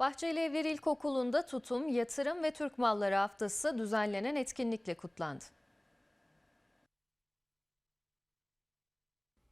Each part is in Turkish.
Bahçeli Evleri İlkokulu'nda tutum, yatırım ve Türk malları haftası düzenlenen etkinlikle kutlandı.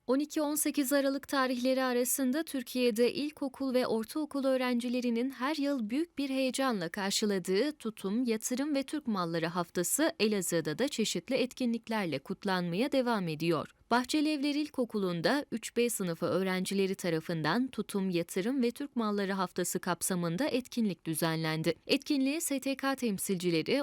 12-18 Aralık tarihleri arasında Türkiye'de ilkokul ve ortaokul öğrencilerinin her yıl büyük bir heyecanla karşıladığı Tutum, Yatırım ve Türk Malları Haftası Elazığ'da da çeşitli etkinliklerle kutlanmaya devam ediyor. Bahçeli Evleri İlkokulu'nda 3B sınıfı öğrencileri tarafından Tutum, Yatırım ve Türk Malları Haftası kapsamında etkinlik düzenlendi. Etkinliğe STK temsilcileri,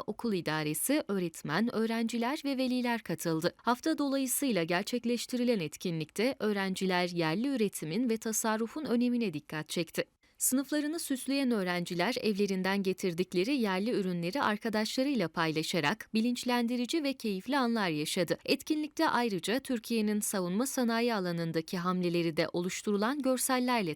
okul idaresi, öğretmen, öğrenciler ve veliler katıldı. Hafta dolayısıyla gerçekleştirilen etkinlikte öğrenciler yerli üretimin ve tasarrufun önemine dikkat çekti. Sınıflarını süsleyen öğrenciler evlerinden getirdikleri yerli ürünleri arkadaşlarıyla paylaşarak bilinçlendirici ve keyifli anlar yaşadı. Etkinlikte ayrıca Türkiye'nin savunma sanayi alanındaki hamleleri de oluşturulan görsellerle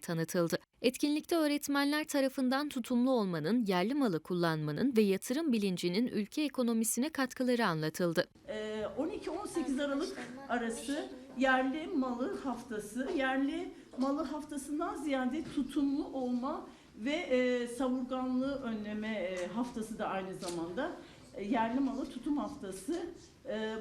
tanıtıldı. Etkinlikte öğretmenler tarafından tutumlu olmanın, yerli malı kullanmanın ve yatırım bilincinin ülke ekonomisine katkıları anlatıldı. Ee, 12-18 Aralık arası yerli malı haftası. Yerli malı haftasından ziyade tutumlu olma ve e, savurganlığı önleme e, haftası da aynı zamanda. E, yerli malı tutum haftası. E,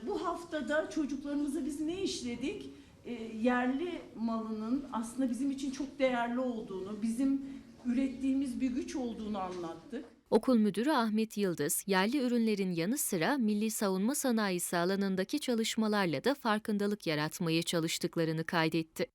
bu haftada çocuklarımıza biz ne işledik? E, yerli malının aslında bizim için çok değerli olduğunu, bizim ürettiğimiz bir güç olduğunu anlattık. Okul müdürü Ahmet Yıldız, yerli ürünlerin yanı sıra milli savunma sanayisi alanındaki çalışmalarla da farkındalık yaratmaya çalıştıklarını kaydetti.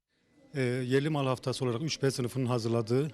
E, yerli mal haftası olarak 3B sınıfının hazırladığı,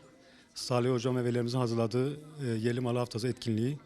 Salih Hocam ve hazırladığı e, yerli mal haftası etkinliği.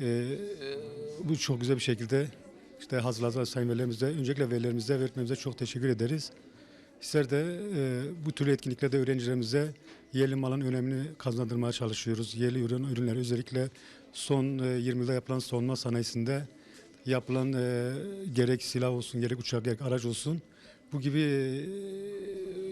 E, bu çok güzel bir şekilde işte hazırladılar sayın velilerimize. Öncelikle velilerimize ve öğretmenimize çok teşekkür ederiz. Bizler de e, bu tür etkinliklerde öğrencilerimize yerli malın önemini kazandırmaya çalışıyoruz. Yerli ürün, ürünler özellikle son e, 20 yılda yapılan savunma sanayisinde yapılan e, gerek silah olsun, gerek uçak, gerek araç olsun bu gibi e,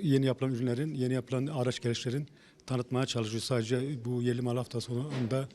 yeni yapılan ürünlerin, yeni yapılan araç gereçlerin tanıtmaya çalışıyoruz. Sadece bu yerli mal haftasında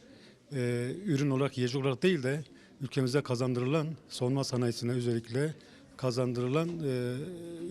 e, ürün olarak, yiyecek olarak değil de ülkemize kazandırılan savunma sanayisine özellikle kazandırılan e,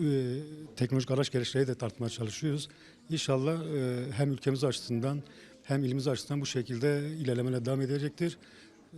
e, teknolojik araç gereçleri de tartmaya çalışıyoruz. İnşallah e, hem ülkemiz açısından hem ilimiz açısından bu şekilde ilerlemeler devam edecektir.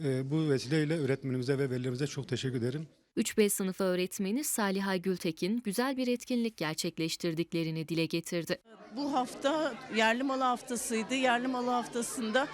E, bu vesileyle öğretmenimize ve velilerimize çok teşekkür ederim. 3B sınıfı öğretmeni Saliha Gültekin güzel bir etkinlik gerçekleştirdiklerini dile getirdi. Bu hafta yerli malı haftasıydı. Yerli malı haftasında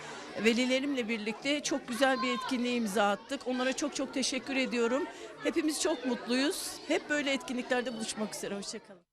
velilerimle birlikte çok güzel bir etkinliğe imza attık. Onlara çok çok teşekkür ediyorum. Hepimiz çok mutluyuz. Hep böyle etkinliklerde buluşmak üzere. Hoşçakalın.